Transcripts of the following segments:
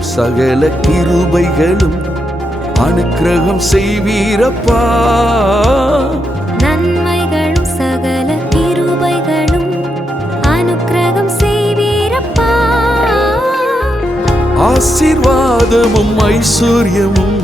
சகல கிருபைகளும் அனுக்கிரகம் செய்வீரப்பா. நன்மைகளும் சகல கிருபைகளும் அனுக்கிரகம் செய்வீரப்பா. ஆசீர்வாதமும் ஐஸ்வர்யமும்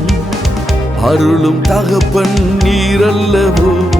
அருளும் தகப்பன் நீரல்லவோ.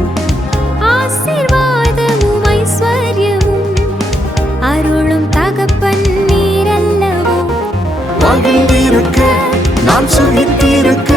நான் சுகித்திருக்க.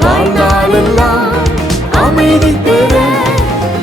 வாழ்நாளெல்லாம் அமைதி பெற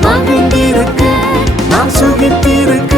மகிழ்ந்திருக்க. நான் சுகித்திருக்க.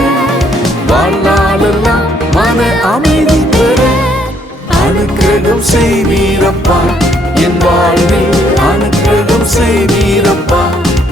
வாழ்நாளெல்லாம் மன அமைதி பெற அனுக்கிரகம் செய்வீரப்பா. என் வாழ்வில் அனுக்கிரகம் செய்வீரப்பா.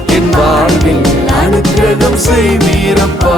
என் வாழ்வில் அனுக்கிரகம் செய்வீரப்பா.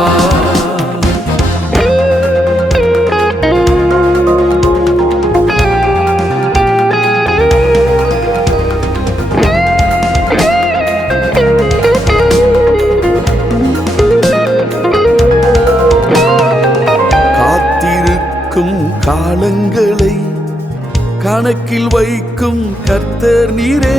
கணக்கில் வைக்கும் கர்த்தர் நீரே.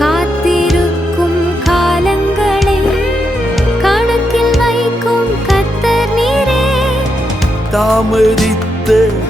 காத்திருக்கும் காலங்களை கணக்கில் வைக்கும் கத்தர் நீரே. தாமதித்த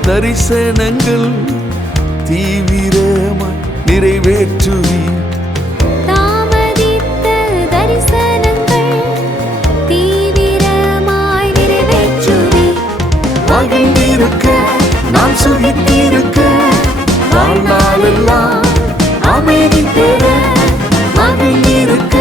தரிசனங்கள் தீவிரமாய் நிறைவேற்றுவி தாமதித்த தரிசனங்கள் தீவிரமாய் நிறைவேற்றுவி மகிழ்ந்திருக்க நான் சுகித்திருக்க எல்லாம் அமைதி பெற மகிழ்ந்திருக்க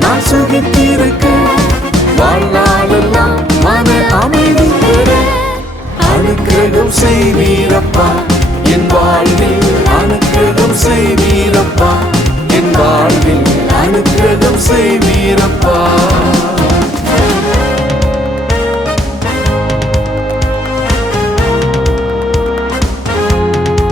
நான் சுகித்திருக்க வாழ்நாளெல்லாம் மன அமைதி பெற அனுக்கிரகம் செய்வீரப்பா.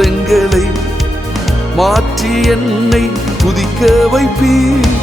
கஷ்டங்களை மாற்றி என்னை துதிக்க வைப்பீர்.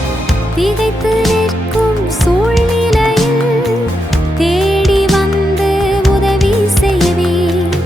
திகைத்து நிற்கும் சூழ்நிலையில் தேடி வந்து உதவி செய்வீர்.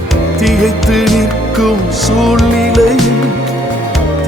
திகைத்து நிற்கும் சூழ்நிலையில்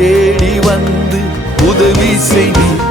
தேடி வந்து உதவி செய்வீர்.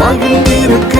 மகிழ்ந்திருக்க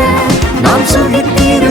நான் சுகித்திருக்க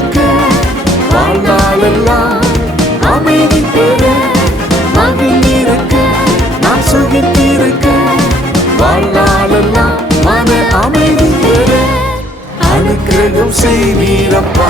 அனுக்கிரகம் செய்வீரப்பா.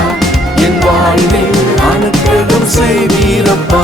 என் வாழ்வில் அனுக்கிரகம் செய்வீரப்பா.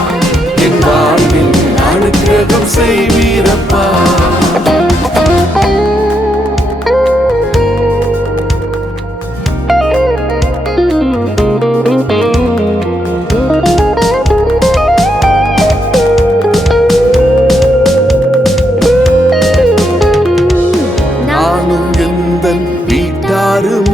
என் வாழ்வில் அனுக்கிரகம் செய்வீரப்பா.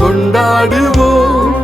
கொண்டாடுவோம்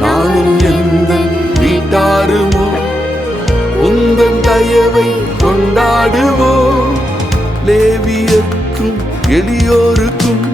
நானும் எந்த வீட்டாருமோ? உந்தன் தயவை கொண்டாடுவோம் லேவியர்க்கும் எளியோருக்கும்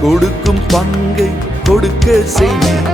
கொடுக்கும் பங்கை கொடுக்க செய்வேன்.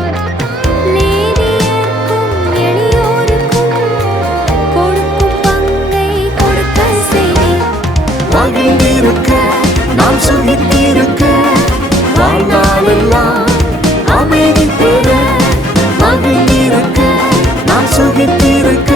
நான் சுகித்திருக்க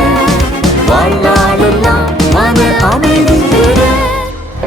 வாழ்நாளெல்லாம் மன அமைதி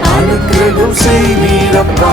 அனுக்கிரகம் செய்வீரப்பா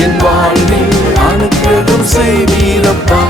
என் வாழ்வில் அனுக்கிரகம் செய்வீரப்பா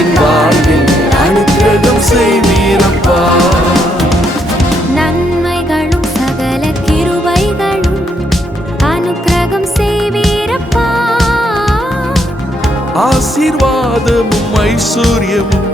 என் வாழ்வில் அனுக்கிரகம் செய்வீரப்பா நன்மைகளும் சகல கிருபைகளும் அனுக்கிரகம் செய்வீரப்பா ஆசீர்வாதமும் ஐஸ்வர்யமும்